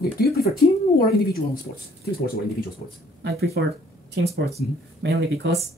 Okay. Do you prefer team or individual sports? Team sports or individual sports? I prefer team sports Mhm. mainly because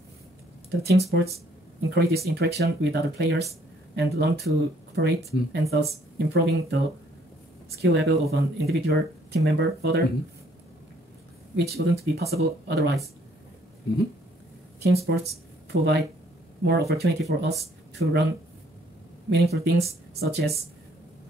the team sports encourages interaction with other players and learn to cooperate Mm. and thus improving the skill level of an individual team member further, Mhm. which wouldn't be possible otherwise. Mhm. Team sports provide more opportunity for us to run meaningful things such as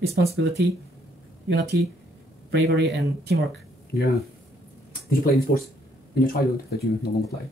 responsibility, unity, bravery, and teamwork. Yeah. Did you play any sports in your childhood that you no longer play?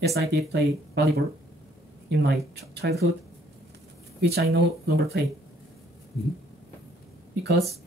Yes, I did play volleyball in my ch- childhood, which I no longer play Mhm. because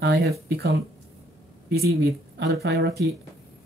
I have become busy with other priority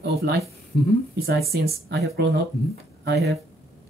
of life. Mm-hmm. Besides, since I have grown up, Mhm. I have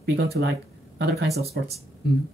begun to like other kinds of sports. Mm-hmm.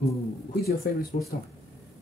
Who is your favorite sports star?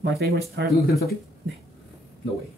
My favorite star Do you the subject? No way.